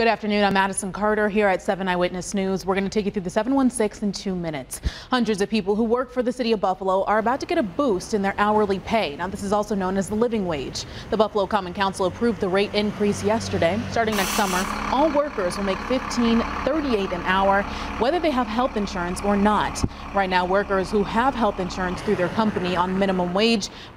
Good afternoon. I'm Madison Carter here at 7 Eyewitness News. We're going to take you through the 716 in two minutes. Hundreds of people who work for the city of Buffalo are about to get a boost in their hourly pay. Now, this is also known as the living wage. The Buffalo Common Council approved the rate increase yesterday. Starting next summer, all workers will make $15.38 an hour, whether they have health insurance or not. Right now, workers who have health insurance through their company on minimum wage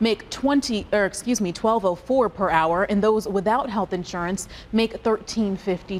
make 20, or excuse me, 12.04 per hour, and those without health insurance make 13.50.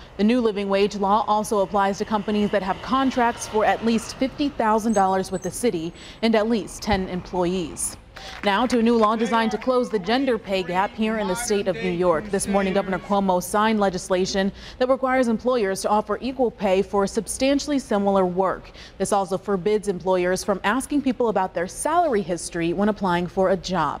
The new living wage law also applies to companies that have contracts for at least $50,000 with the city and at least 10 employees. Now to a new law designed to close the gender pay gap here in the state of New York. This morning, Governor Cuomo signed legislation that requires employers to offer equal pay for substantially similar work. This also forbids employers from asking people about their salary history when applying for a job.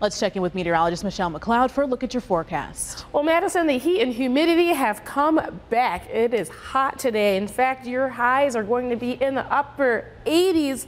Let's check in with meteorologist Michelle McLeod for a look at your forecast. Well, Madison, the heat and humidity have come back. It is hot today. In fact, your highs are going to be in the upper 80s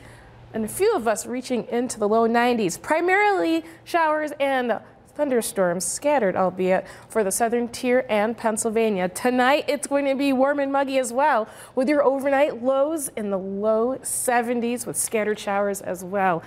and a few of us reaching into the low 90s. Primarily showers and thunderstorms scattered, albeit for the southern tier and Pennsylvania. Tonight, it's going to be warm and muggy as well, with your overnight lows in the low 70s with scattered showers as well.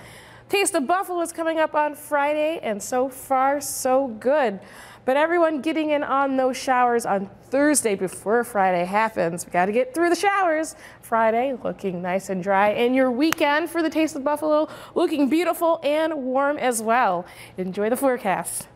Taste of Buffalo is coming up on Friday, and so far, so good. But everyone getting in on those showers on Thursday before Friday happens. We got to get through the showers. Friday looking nice and dry, and your weekend for the Taste of Buffalo looking beautiful and warm as well. Enjoy the forecast.